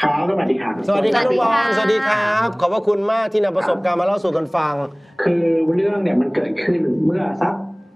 ครับสวัสดีครับ สวัสดีครับสวัลุสงดีบอค่ะลสวัสดีครับ ขอบพระคุณมากที่นำประสบการณ์มาเล่าสู่กันฟัง คือเรื่องเนี่ยมันเกิดขึ้นเมื่อสัก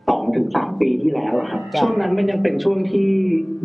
สองถึงสามปีที่แล้วอะครับครับ ช่วงนั้นมันยังเป็นช่วงที่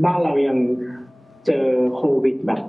บ้านเรายังเจอโควิดแบบ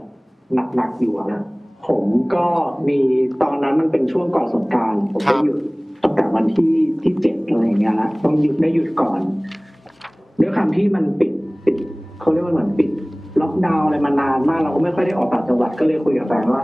หนักๆอยู่อะนะผมก็มีตอนนั้นมันเป็นช่วงก่อนสงกรารผมได้หยุดตั้งแต่วันที่ที่เจ็ดอะไรอย่างเงี้ยละต้องหยุดได้หยุดก่อนด้วยความที่มันปิดปิดเขาเรียกว่าเหมือนปิด ล็อกดาวน์อะไรมานานมากเราก็ไม่ค่อยได้ออกต่างจังหวัดก็เลยคุยกับแฟนว่า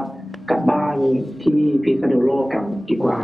กลับบ้านที่พิษณุโลกกันดีกว่า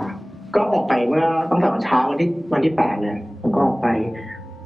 ก็ออกไปเมื่อตั้งแต่วันเช้าวันที่วันที่แปดเลยผมก็ออกไป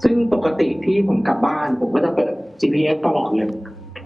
ซึ่งปกติที่ผมกลับบ้าน ผมก็จะเปิด GPS ตลอดเลย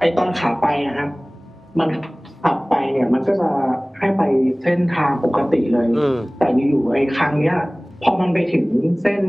ไอตอนขาไปนะครับมันขับไปเนี่ย มันก็จะให้ไปเส้นทางปกติเลยอืมแต่อยู่ๆไอ้ครั้งเนี้ยพอมันไปถึงเส้น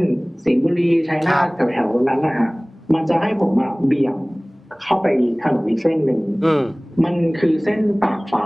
สิงห์บุรีชัยนาทแถวๆนั้นนะฮะมันจะให้ผมอะเบี่ยง เข้าไปถนนอีกเส้นหนึ่งอืมมันคือเส้นตากฟ้า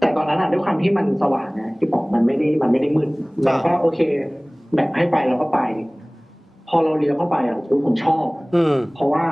แต่ตอนนั้นอะด้วยความที่มันสว่างนะที่บอกมันไม่ได้มันไม่ได้มืดครัเราบก็โอเคแบบให้ไปเราก็ไป พอเราเลี้ยวเข้าไปอะโอ้โหผมชอบอืมเพราะว่า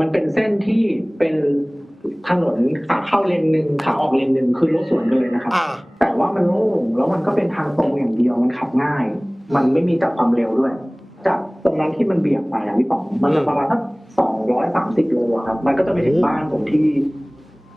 มันเป็นเส้นที่เป็นถนนขาเข้าเลนหนึ่งขาออกเลนหนึ่งคือรถสวนกันเลยนะครับอ่าแต่ว่ามันโล่งแล้วมันก็เป็นทางตรงอย่างเดียวมันขับง่าย มันไม่มีจับความเร็วด้วย จากตรงนั้นที่มันเบี่ยงไปอะพี่ป๋องมันจะประมาณสักสองร้อยสามสิบโลอะครับ มันก็จะไปถึงบ้านผมที่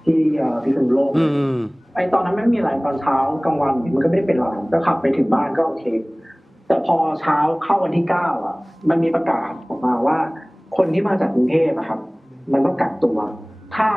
ที่เอ่อพิษณุโลกอืม ไอตอนนั้นไม่มีอะไรตอนเช้ากลางวันมันก็ไม่ได้เป็นอะไรก็ขับไปถึงบ้านก็โอเค แต่พอเช้าเข้าวันที่เก้าอะ มันมีประกาศออกมาว่า คนที่มาจากกรุงเทพอะครับ มันต้องกักตัว ถ้า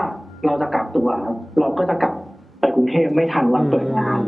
เราจะกักตัวครับเราก็จะกลับไปกรุงเทพไม่ทันวันเปิดงาน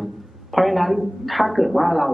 เพราะฉะนั้นถ้าเกิดว่าเรา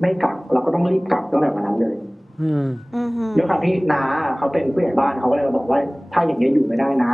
ไม่กักเราก็ต้องรีบกลับตั้งแต่วันนั้นเลย อืมอือฮึด้วยความที่น้าเขาเป็นผู้ใหญ่บ้านเขาก็เลยมาบอกว่า ถ้าอย่างนี้ยอยู่ไม่ได้นะ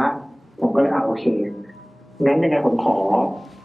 ผมก็เลยอ่าโอเคงั้นยังไงผมขอ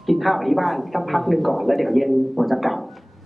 กินข้าวที่บ้านสักพักหนึ่งก่อนแล้วเดี๋ยวเย็นผมจะกลับ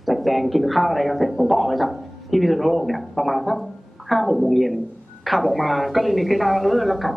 จัดแจงกินข้าวอะไรกันเสร็จผมก็ออกมาจากที่พิษณุโลกเนี่ยประมาณสักห้าหกโมงเย็นขับออกมาก็เลยนึกขึ้นได้ว่าเออเรากลับ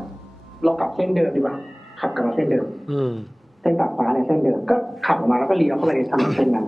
เรากลับเส้นเดิมดีกว่าขับกลับมาเส้นเดิม อืมเส้นตัดฟ้าเนี่ยเส้นเดิมก็ขับออกมาแล้วก็เลี้ยวเข้าไปในถนนเส้นนั้น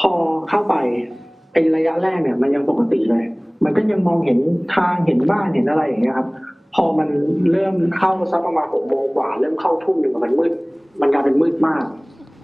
พอเข้าไปไอ้ระยะแรกเนี่ย มันยังปกติเลย มันก็ยังมองเห็นทางเห็นบ้านเห็นอะไรอย่างเงี้ยครับ พอมันเริ่มเข้าสักประมาณหกโมงกว่า เริ่มเข้าทุ่มหนึ่งอะมันมืด มันกลายเป็นมืดมาก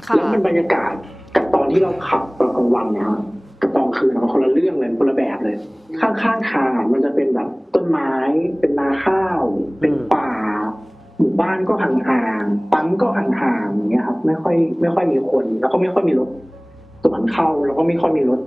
ค่ะแล้วมันบรรยากาศกับตอนที่เราขับตอนกลางวันเนะครับกับตอนคืนอะมันคนละเรื่องเลยคนละแบบเลย ข้างๆทางอะมันจะเป็นแบบต้นไม้เป็นนาข้าว เป็นป่าหมู่บ้านก็ห่างๆปั๊มก็ห่างๆอย่างเงี้ยครับ ไม่ค่อยไม่ค่อยมีคน แล้วก็ไม่ค่อยมีรถสวนเข้าแล้วก็ไม่ค่อยมีรถ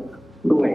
ด้วย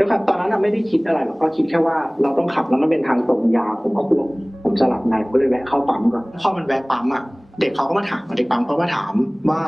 อะแล้วครับตอนนั้นอะไม่ได้คิดอะไรหรอกก็คิดแค่ว่าเราต้องขับแล้วมันเป็นทางตรงยาวผมก็กลัวผมจะหลับในผมก็เลยแวะเข้าปั๊มก่อนพอมันแวะปั๊มอะเด็กเขาก็มาถามเด็กปั๊มเขาก็มาถามว่า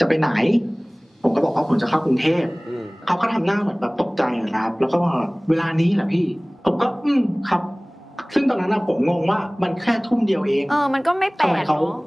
จะไปไหน ผมก็บอกว่าผมจะเข้ากรุงเทพอืมเขาก็ทำหน้าเหมือนแบบตกใจนะครับ แล้วก็มาเวลานี้แหละพี่ ผมก็ อืมครับ ซึ่งตอนนั้นนะผมงงว่ามันแค่ทุ่มเดียวเองเออมันก็ไม่แปลทำไมกเขาเนาะ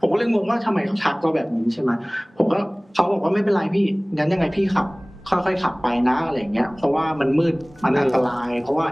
ผมก็เลยงงว่าทำไมเขาทักเราแบบนี้ใช่ไหมผมก็เขาบอกว่าไม่เป็นไรพี่งั้นยังไงพี่ขับ ค่อยๆขับไปนะอะไรอย่างเงี้ย เพราะว่ามันมืดมันอันตราย เพราะว่า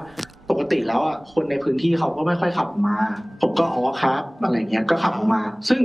ปกติแล้วอะคนในพื้นที่เขาก็ไม่ค่อยขับมา ผมก็อ๋อครับอะไรเงี้ยก็ขับออกมา ซึ่ง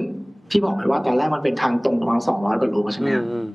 ที่บอกไปว่าตอนแรกมันเป็นทางตรงประมาณสองร้อยกว่าโลใช่ไหมอืคมรับอืม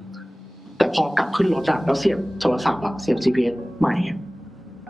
แต่พอกลับขึ้นรถอะแล้วเสียบโทรศัพท์อะเสียบ GPS ใหม่อะ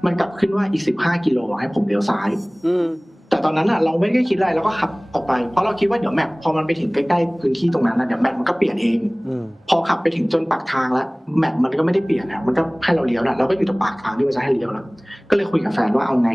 มันกลับขึ้นว่าอีกสิบห้ากิโลให้ผมเลี้ยวซ้าย อืม แต่ตอนนั้นอะเราไม่ได้คิดอะไรเราก็ขับออกไป เพราะเราคิดว่าเดี๋ยวแมปพอมันไปถึงใกล้ๆพื้นที่ตรงนั้นอะเดี๋ยวแมปมันก็เปลี่ยนเองอืมพอขับไปถึงจนปากทางแล้วแมปมันก็ไม่ได้เปลี่ยนนะมันก็ให้เราเลี้ยวนะเราก็อยู่ตรงปากทางที่มันจะให้เลี้ยวแล้วก็เลยคุยกับแฟนว่าเอาไง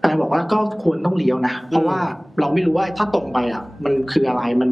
แฟนบอกว่าก็ควรต้องเลี้ยวนะเพราะว่าเราไม่รู้ว่าถ้าตรงไปอะมันคืออะไรมัน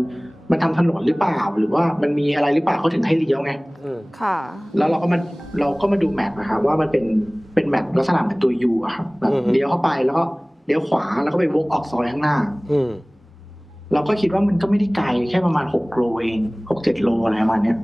มันทำถนนหรือเปล่าหรือว่ามันมีอะไรหรือเปล่าเขาถึงให้เลี้ยวไงอืมค่ะ แล้วเราก็มาเราก็มาดูแมปนะครับว่ามันเป็นเป็นแมปลักษณะเหมือนตัวยูอะครับแบบอืมเลี้ยวเข้าไปแล้วก็ เลี้ยวขวาแล้วก็ไปวกออกซอยข้างหน้า อืมเราก็คิดว่ามันก็ไม่ได้ไกลแค่ประมาณหกโลเองหกเจ็ดโลอะไรประมาณเนี้ย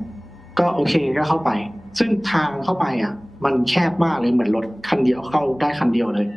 ก็โอเคก็เข้าไป ซึ่งทางเข้าไปอะ มันแคบมากเลยเหมือนรถคันเดียวเข้าได้คันเดียวเลย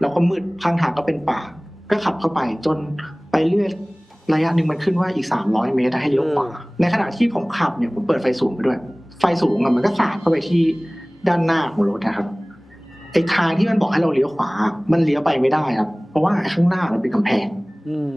แล้วก็มืดข้างทางก็เป็นป่า ก็ขับเข้าไปจนไปเรื่อยระยะหนึ่งมันขึ้นว่าอีกสามร้อยเมตรอะให้เลี้ยวขวาในขณะที่ผมขับเนี่ยผมเปิดไฟสูงไปด้วย ไฟสูงอะมันก็สาดเข้าไปที่ด้านหน้าของรถนะครับ ไอ้ทางที่มันบอกให้เราเลี้ยวขวา มันเลี้ยวไปไม่ได้ครับ เพราะว่าข้างหน้ามันเป็นกำแพง อืม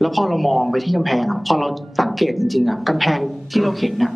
แล้วพอเรามองไปที่กำแพงอะ พอเราสังเกตจริงๆอะกำแพงที่เราเห็นอะ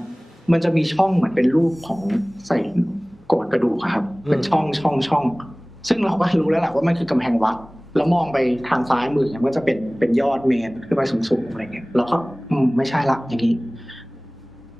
มันจะมีช่องเหมือนเป็นรูปของใส่โกรธกระดูกอะครับ เป็นช่องช่องช่อง ซึ่งเราก็รู้แล้วแหละว่ามันคือกำแพงวัด แล้วมองไปทางซ้ายมือเนี่ยมันก็จะเป็นเป็นยอดเมนขึ้นไปสูงๆอะไรเงี้ยแล้วก็อืมไม่ใช่ละอย่างนี้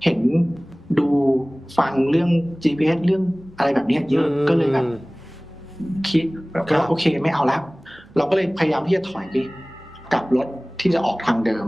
เห็นดูฟังเรื่อง GPS เรื่องอะไรแบบเนี้ยเยอะก็เลยแบบ คิดแบบครับว่าโอเคไม่เอาแล้ว เราก็เลยพยายามที่จะถอยกลับรถที่จะออกทางเดิม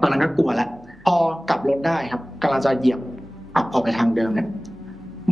ตอนนั้นก็กลัวแล้วพอกลับรถได้ครับกำลังจะเหยียบอับออกไปทางเดิมเนี่ย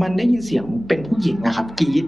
มันได้ยินเสียงเป็นผู้หญิงนะครับกรีด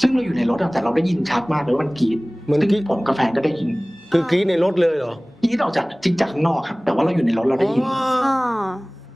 ซึ่งเราอยู่ในรถอะแต่เราได้ยินชัดมากเลยว่ามันกรีดเหมือนซึ่งกรี๊ดผมกับแฟนก็ได้ยิน คือกรี๊ดในรถเลยเหรอกรีดออกจากจริงจากข้างนอกครับ แต่ว่าเราอยู่ในรถเราได้ยินอ๋ออ่า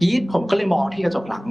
ยีดผมก็เลยมองที่กระจกหลัง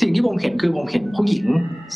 สิ่งที่ผมเห็นคือผมเห็นผู้หญิง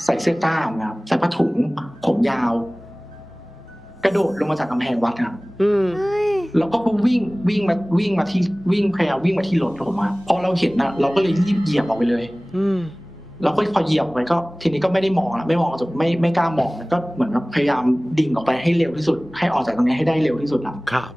ใส่เสื้อกล้ามนะครับใส่ผ้าถุง ผมยาว กระโดดลงมาจากกำแพงวัดครับอืมเฮ้ยแล้วก็วิ่งวิ่งมาวิ่งมาที่วิ่งพยายามวิ่งมาที่รถผมอะพอเราเห็นนะเราก็เลยรีบเหยียบออกไปเลย อืมเราก็พอเหยียบไปก็ ทีนี้ก็ไม่ได้มองละไม่มองกระจกไม่ไม่กล้ามองแล้วก็เหมือนกับพยายามดิ่งออกไปให้เร็วที่สุด ให้ออกจากตรงนี้ให้ได้เร็วที่สุดละครับ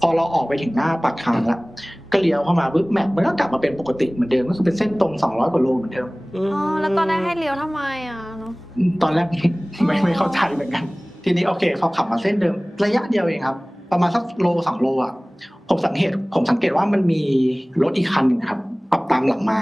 พอเราออกไปถึงหน้าปากทางแล้วก็เลี้ยวเข้ามาปุ๊บแมปมันก็กลับมาเป็นปกติเหมือนเดิมก็คือเป็นเส้นตรง200กว่าโลเหมือนเดิมอืมอ๋อแล้วตอนนั้นให้เลี้ยวทำไมอะเนาะตอนแรกไม่ไม่เข้าใจเหมือนกัน ทีนี้โอเคพอขับมาเส้นเดิม ระยะเดียวเองครับ ประมาณสักโลสองโลอะผมสังเกตผมสังเกตว่ามันมีรถอีกคันหนึ่งครับขับตามหลังมา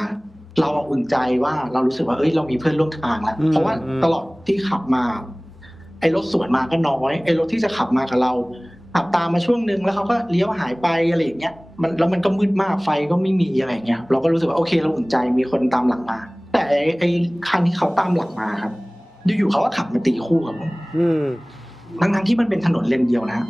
เราอะอุ่นใจว่าเรารู้สึกว่าเอ้ยเรามีเพื่อนร่วมทางแล้วเพราะว่าตลอดที่ขับมา ไอ้รถสวนมาก็น้อยไอ้รถที่จะขับมากับเรา ขับตามมาช่วงหนึ่งแล้วเขาก็เลี้ยวหายไปอะไรอย่างเงี้ยมันแล้วมันก็มืดมากไฟก็ไม่มีอะไรอย่างเงี้ยเราก็รู้สึกว่าโอเคเราอุ่นใจมีคนตามหลังมา แต่ไอ้ไอ้คันที่เขาตามหลังมาครับอยู่ๆเขาก็ขับมาตีคู่กับผมอืมทั้งๆที่มันเป็นถนนเลนเดียวนะฮะ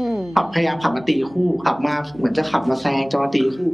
อืมขับพยายามขับมาตีคู่ขับมาเหมือนจะขับมาแซงจะมาตีคู่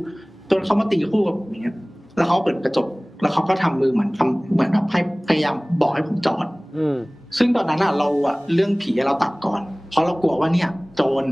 จนเขามาตีคู่กับผมอย่างเงี้ย แล้วเขาเปิดกระจก แล้วเขาก็ทำมือเหมือนทำเหมือนแบบให้พยายามบอกให้ผมจอด อืมซึ่งตอนนั้นอะเราอะเรื่องผีเราตัดก่อน เพราะเรากลัวว่าเนี่ย โจร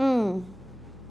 อืม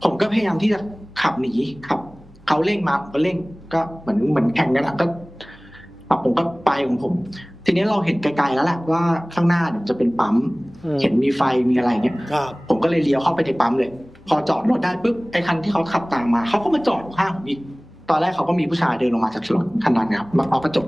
ผมก็พยายามที่จะขับหนีขับเขาเร่งมาผมก็เร่ง ก็เหมือนเหมือนแข่งกันอะก็ขับผมก็ไปของผม ทีนี้เราเห็นไกลๆแล้วแหละว่าข้างหน้าเนี่ยจะเป็นปั๊มอืมเห็นมีไฟมีอะไรเงี้ยครับผมก็เลยเลี้ยวเข้าไปในปั๊มเลย พอจอดรถได้ปุ๊บไอ้คันที่เขาขับตามมาเขาก็มาจอดข้างผมอีกตอนแรกเขาก็มีผู้ชายเดินลงมาจากรถคันนั้นนะครับมาเอากระจก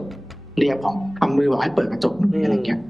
เรียกผมทำมือบอกให้เปิดกระจกหน่อยอะไรเงี้ย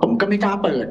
ผมก็ไม่กล้าเปิด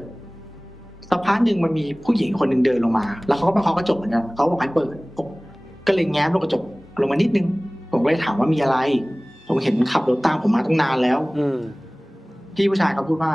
สักพักหนึ่งมันมีผู้หญิงคนหนึ่งเดินลงมา แล้วเขาก็มาเคาะกระจกเหมือนกันเขาบอกให้เปิดผมก็เลยแง้มลงกระจกลงมานิดนึง ผมก็เลยถามว่ามีอะไร ผมเห็นขับรถตามผมมาตั้งนานแล้ว อืมพี่ผู้ชายเขาพูดว่า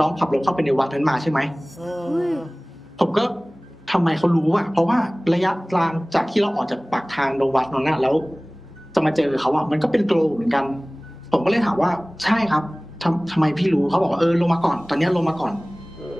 น้องขับรถเข้าไปในวัดนั้นมาใช่ไหมผมก็ทำไมเขารู้อะ เพราะว่าระยะทางจากที่เราออกจากปากทางโรงวัดนั้นนะแล้ว จะมาเจอเขาอะมันก็เป็นโกลเหมือนกัน ผมก็เลยถามว่าใช่ครับทำทำไมพี่รู้เขาบอกว่าเออลงมาก่อน ตอนเนี้ยลงมาก่อน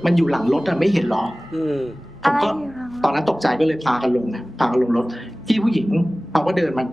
มันอยู่หลังรถอะไม่เห็นหรออืมผมก็อะไรอะตอนนั้นตกใจก็เลยพากันลงนะพากันลงรถพี่ผู้หญิงเขาก็เดินมา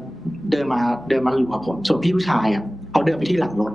เดินมาเดินมาอยู่กับผมส่วนพี่ผู้ชายอะเขาเดินไปที่หลังรถ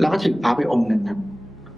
แล้วก็ถือพระไปองค์หนึ่งครับ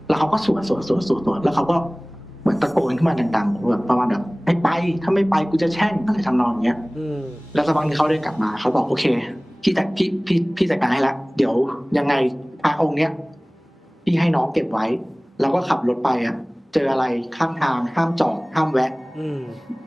แล้วเขาก็สวดสวดสวดสวดสวดแล้วเขาก็เหมือนตะโกนขึ้นมาดังๆแบบประมาณแบบให้ไปถ้าไม่ไปกูจะแช่งอะไรทำนองอย่างเงี้ยอืมแล้วสักพักหนึงเขาเดินกลับมาเขาบอกโอเคพี่จัดพี่พี่พี่จัดการให้ละเดี๋ยวยังไงพระองค์เนี้ยพี่ให้น้องเก็บไว้ แล้วก็ขับรถไปอะ เจออะไรข้างทางห้ามจอดห้ามแวะอืม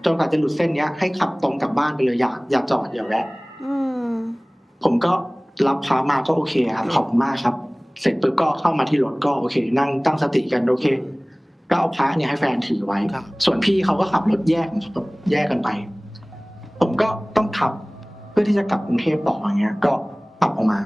จนกว่าจะหลุดเส้นเนี้ยให้ขับตรงกลับบ้านไปเลยอย่าอย่าจอดอย่าแวะอืมผมก็รับพามาก็โอเคครับขอบคุณมากครับ เสร็จปุ๊บก็เข้ามาที่รถก็โอเค นั่งตั้งสติกันโอเคก็เอาพระเนี่ยให้แฟนถือไว้ครับส่วนพี่เขาก็ขับรถแยกแยกกันไป ผมก็ต้องขับเพื่อที่จะกลับกรุงเทพต่ออย่างเงี้ย ก็ขับออกมา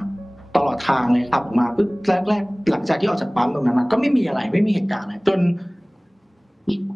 ตลอดทางเลยขับออกมาปุ๊บแรกๆหลังจากที่ออกจากปั๊มตรงนั้นมาก็ไม่มีอะไรไม่มีเหตุการณ์อะไรจน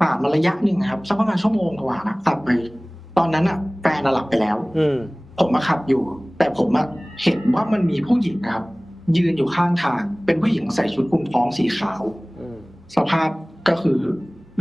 ผ่านมาระยะหนึ่งครับสักประมาณชั่วโมงกว่านะขับไป ตอนนั้นอะแฟนอะหลับไปแล้ว อืมผมมาขับอยู่ แต่ผมอะเห็นว่ามันมีผู้หญิงครับ ยืนอยู่ข้างทาง เป็นผู้หญิงใส่ชุดคลุมท้องสีขาวอืมสภาพก็คือ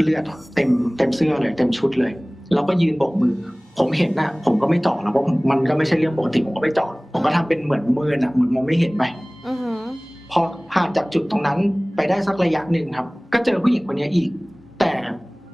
เลือดเต็มเต็มเสื้อเลย เต็มชุดเลย แล้วก็ยืนโบกมือ ผมเห็นน่ะผมก็ไม่จอดแล้วเพราะมันก็ไม่ใช่เรื่องปกติผมก็ไม่จอดผมก็ทำเป็นเหมือนมือน่ะเหมือนมองไม่เห็นไปอือหือพอผ่านจากจุดตรงนั้นไปได้สักระยะหนึ่งครับ ก็เจอผู้หญิงคนนี้อีกแต่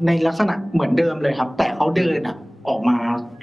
ในลักษณะเหมือนเดิมเลยครับ แต่เขาเดินอะ ออกมา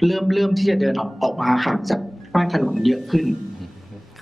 เริ่มเริ่มที่จะเดินออกออกมาห่างจากข้างถนนเยอะขึ้น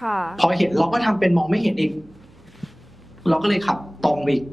ค่ะพอเห็นเราก็ทำเป็นมองไม่เห็นอีก เราก็เลยขับตรงไปอีก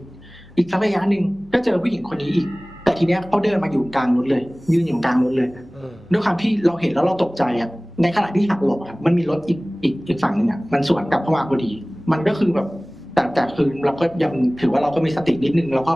อีกสักระยะหนึ่งก็เจอผู้หญิงคนนี้อีก แต่ทีเนี้ยเขาเดินมาอยู่กลางรถเลย ยืนอยู่กลางรถเลยอืมด้วยความที่เราเห็นแล้วเราตกใจอะในขณะที่หักหลบอะมันมีรถอีกอีกอีกฝั่งหนึ่งอะมันสวนกลับเข้ามาพอดี มันก็คือแบบ แต่แต่คือเราก็ยังถือว่าเราก็มีสตินิดนึง แล้วก็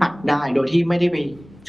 หักได้โดยที่ไม่ได้ไป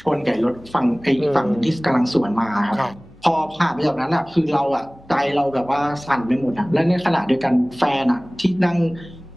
ชนกับรถฝั่งไอ้อืมฝั่งที่กำลังสวนมาครับครับ พอผ่านไปจากนั้นอะ คือเราอะใจเราแบบว่าสั่นไปหมดอะ และในขณะเดียวกันแฟนอะ ที่นั่ง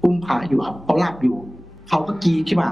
อุ้มผาอยู่ครับเขาหลับอยู่เขาก็กรีดขึ้นมา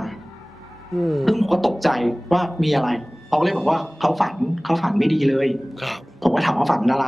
อืมซึ่งผมก็ตกใจว่ามีอะไรเขาก็เลยบอกว่าเขาฝันเขาฝันไม่ดีเลยครับผมก็ถามว่าฝันอะไร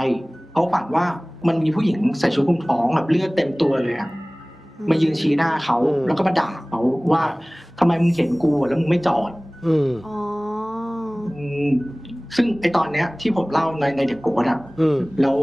เขาฝันว่ามันมีผู้หญิงใส่ชุดคลุมท้องแบบเลือดเต็มตัวเลยอะ มายืนชี้หน้าเขาอืม แล้วก็มาด่าเขาว่าทำไมมึงเห็นกูแล้วมึงไม่จอด อืมอ๋อ อืมซึ่งไอตอนเนี้ยที่ผมเล่าในในเด็กโกดอะอืมแล้ว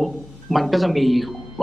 มันก็จะมี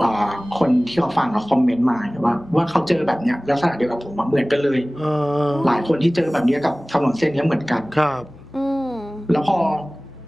อ่าคนที่เขาฟังเขาคอมเมนต์มาว่า ว่าเขาเจอแบบเนี้ยลักษณะเดียวกับผมอะเหมือนกันเลยอ่าหลายคนที่เจอแบบเนี้ยกับถนนเส้นเนี้ยเหมือนกัน ครับ อืม แล้วพอ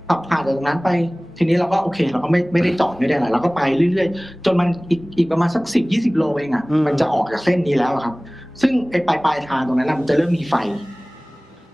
ขับผ่านจากตรงนั้นไป ทีนี้เราก็โอเค เราก็ไม่ไม่ได้จอดไม่ได้อะไรเราก็ไปเรื่อยๆ จนมันอีกอีกประมาณสักสิบยี่สิบโลเองอะอืมมันจะออกจากเส้นนี้แล้วอะครับ ซึ่งไอ้ปลายปลายทางตรงนั้นนะมันจะเริ่มมีไฟ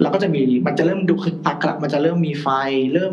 แล้วก็จะมีมันจะเริ่มดูคึกคักละมันจะเริ่มมีไฟ เริ่ม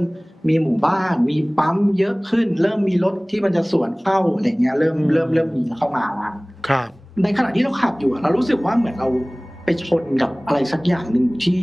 มีหมู่บ้าน มีปั๊มเยอะขึ้น เริ่มมีรถที่มันจะสวนเข้าอะไรเงี้ย เริ่มเริ่มเริ่มมีเข้ามาแล้วครับ ในขณะที่เราขับอยู่อะเรารู้สึกว่าเหมือนเราไปชนกับอะไรสักอย่างหนึ่งที่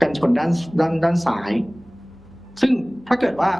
กันชนด้านด้านด้านซ้าย ซึ่งถ้าเกิดว่า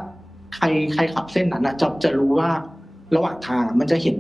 ใครใครขับเส้นนั้นนะจะจะรู้ว่าระหว่างทางอะมันจะเห็น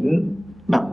แบบ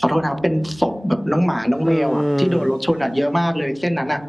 ขอโทษนะครับเป็นศพแบบน้องหมาน้องแมวอะอืมที่โดนรถชนอะเยอะมากเลย เส้นนั้นอะ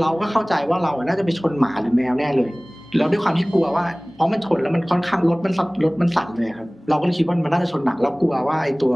เราก็เข้าใจว่าเราอะน่าจะไปชนหมาหรือแมวแน่เลย แล้วด้วยความที่กลัวว่าเพราะมันชนแล้วมันค่อนข้างรถมันสั่นรถมันสั่นเลยครับเราก็เลยคิดว่ามันน่าจะชนหนักแล้วกลัวว่าไอ้ตัว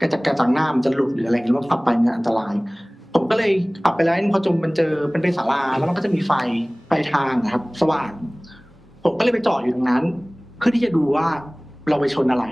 กระจัดกระจังหน้ามันจะหลุดหรืออะไรอย่างเงี้ยแล้วขับไปมันอันตราย ผมก็เลยขับไปแล้วพอจมมันเจอมันเป็นศาลาแล้วมันก็จะมีไฟไฟทางนะครับ สว่าง ผมก็เลยไปจอดอยู่ตรงนั้น เพื่อที่จะดูว่าเราไปชนอะไร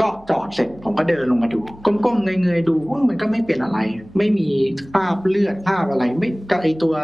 ก็จอดเสร็จผมก็เดินลงมาดูก้มๆเงยๆดูว่ามันก็ไม่เป็นอะไร ไม่มีคราบเลือดคราบอะไร ไม่กับไอตัว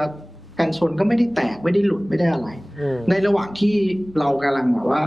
กันชนก็ไม่ได้แตกไม่ได้หลุดไม่ได้อะไรอืมในระหว่างที่เรากำลังแบบว่า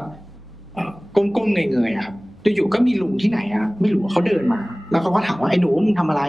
เอ่อก้มๆเงยๆอะครับอยู่ๆก็มีลุงที่ไหนอะไม่รู้เขาเดินมา แล้วเขาก็ถามว่าไอ้หนูมึงทำอะไร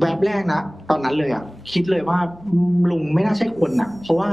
แวบแรกนะตอนนั้นเลยอะคิดเลยว่าอืมลุงไม่น่าใช่คนนะเพราะว่า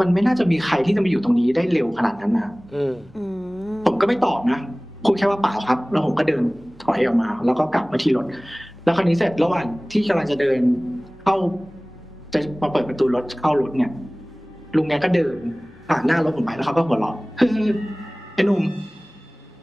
มันไม่น่าจะมีใครที่จะมาอยู่ตรงนี้ได้เร็วขนาดนั้นนะอืมอืมผมก็ไม่ตอบนะพูดแค่ว่าเปล่าครับ แล้วผมก็เดินถอยออกมา แล้วก็กลับมาที่รถ แล้วคราวนี้เสร็จระหว่างที่กำลังจะเดินเข้า จะมาเปิดประตูรถเข้ารถเนี่ย ลุงแกก็เดินผ่านหน้ารถผมไปแล้วเขาก็หัวเราะฮึ่มไอ้หนุ่ม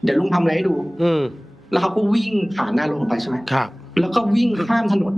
เดี๋ยวลุงทำอะไรให้ดู อืมแล้วเขาก็วิ่งผ่านหน้ารถผมไปใช่ไหมครับ แล้วก็วิ่งข้ามถนน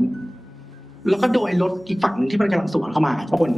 แล้วก็โดยรถอีกฝั่งหนึ่งที่มันกำลังสวนเข้ามาชน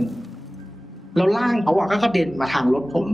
แล้วร่างเขาอะก็กระเด็นมาทางรถผม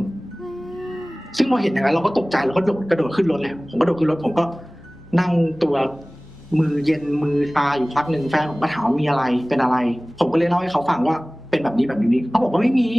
ซึ่งพอเห็นอย่างนั้นเราก็ตกใจเราก็โดดกระโดดขึ้นรถเลยผมก็โดดขึ้นรถผมก็นั่งตัวมือเย็นมือชาอยู่พักหนึ่งแฟนผมก็ถามว่ามีอะไรเป็นอะไร ผมก็เลยเล่าให้เขาฟังว่าเป็นแบบนี้แบบนี้เขาบอกว่าไม่มี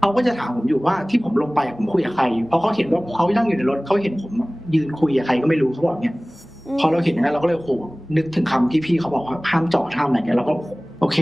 เขาก็จะถามผมอยู่ว่าที่ผมลงไปผมคุยกับใครเพราะเขาเห็นว่าเขานั่งอยู่ในรถเขาเห็นผมยืนคุยกับใครก็ไม่รู้เขาบอกเนี่ยพอเราเห็นอย่างนั้นเราก็เลยโหนึกถึงคำที่พี่เขาบอกว่าห้ามจอดห้ามอะไรเงี้ยเราก็ โอเค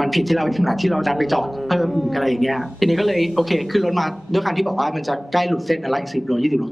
มันผิดที่เราขนาดที่เราดันไปจอดเพิ่มอีกอะไรอย่างเงี้ยทีนี้ก็เลยโอเคขึ้นรถมาด้วยการที่บอกว่ามันจะใกล้หลุดเส้นอะไรสิบโลยี่สิบโล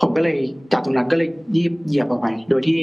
ผมก็เลยจากตรงนั้นก็เลยยีบเหยียบออกไป โดยที่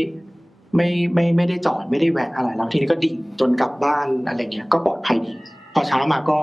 ไม่ไม่ไม่ได้จอดไม่ได้แหวะอะไร แล้วทีนี้ก็ดิ่งจนกลับบ้านอะไรเงี้ย ก็ปลอดภัยดีพอเช้ามาก็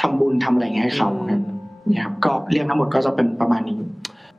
ทำบุญทำอะไรเงี้ยให้เขาครับเนี่ยครับก็เรื่องทั้งหมดก็จะเป็นประมาณนี้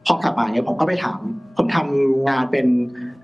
พอกลับมาเนี่ยผมก็ไปถาม ผมทำงานเป็น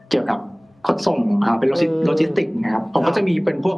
เกี่ยวกับขนส่งอ่าเป็นโลจิสติกนะครับ ผมก็จะมีเป็นพวก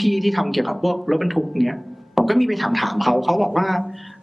พี่ๆที่ทำเกี่ยวกับพวกรถบรรทุกเนี้ยผมก็มีไปถามถามเขาเขาบอกว่า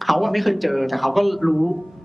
เขาอะไม่เคยเจอ แต่เขาก็รู้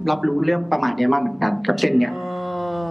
รับรู้เรื่องประมาณเนี้ยมาเหมือนกัน กับเส้นเนี้ย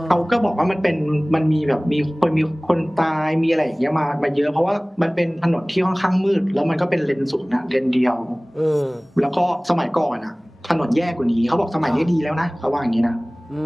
เขาก็บอกว่ามันเป็นมันมีแบบมีคนมีคนตายมีอะไรอย่างเงี้ยมามาเยอะ เพราะว่ามันเป็นถนนที่ค่อนข้างมืด แล้วมันก็เป็นเลนสูงนะเลนเดียวอืมแล้วก็สมัยก่อนอะถนนแย่กว่านี้เขาบอกสมัยนี้ดีแล้วนะเขาว่าอย่างนี้นะอื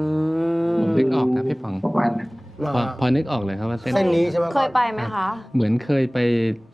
มผมนึกออกนะพี่ป๋องประมาณนั้น พอพอนึกออกเลยครับว่าเส้นเส้นนี้ใช่ไหมเคยไปไหมคะ เหมือนเคยไป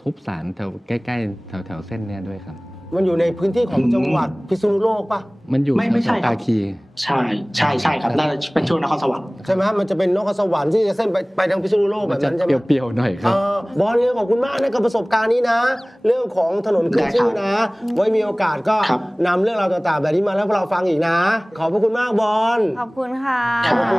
ทุบสารแถวใกล้ๆแถวแถวๆเส้นเนี้ยด้วยครับ มันอยู่ในพื้นที่ของอืมจังหวัดพิษณุโลกปะมันอยู่ไม่ไม่แถใช่วครับ ตาคี ใช่ใช่ใช่ครับน่าจะเป็นช่วงนครสวรรค์ใช่ไหมมันจะเป็นนครสวรรค์ที่จะเส้นไปไปทางพิษณุโลกแบมันบจะนั้นใช่ไหม เปรี้ยวๆหน่อยครับ เออบอลเนี่ยขอบคุณมากนะกับประสบการณ์นี้นะ เรื่องของถนนขึ้นชื่อนะ ไว้มีโอกาสก็ครับนำเรื่องราวต่างๆ แบบนี้มาแล้วพวกเราฟังอีกนะ ขอบพระคุณมากบอลขอบคุณค่ะ ขอบพระคุ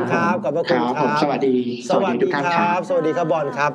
ณครับขอบพระคุณผมครับสวัสดีสวัสทุดีกท่านคครัรับ บ สวัสดีครับบอลครับ